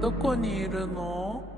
どこにいるの？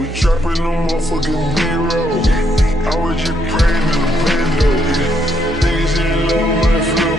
We trapping no motherfucking B-roll. I was just praying in the pando. Niggas in love with flow.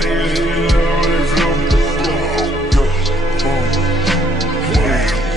Niggas in love with flow.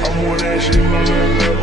I'm that shit, my love.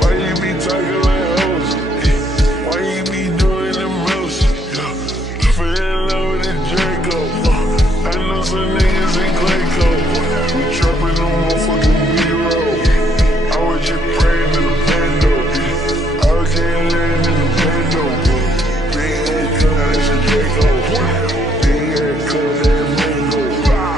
Why you be talking?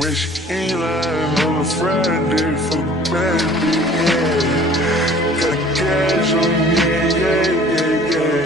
Rich Eli on a Friday for bad yeah. Got cash on me, yeah, yeah, yeah.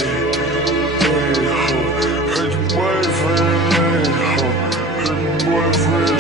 yeah ho. Her boyfriend, hey, ho. Her boyfriend.